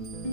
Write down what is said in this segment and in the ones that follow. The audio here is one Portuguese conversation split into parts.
Mm-hmm.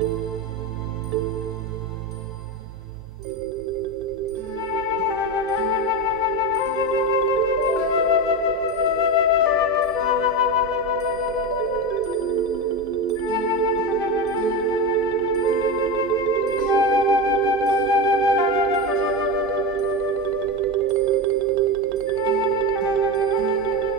Música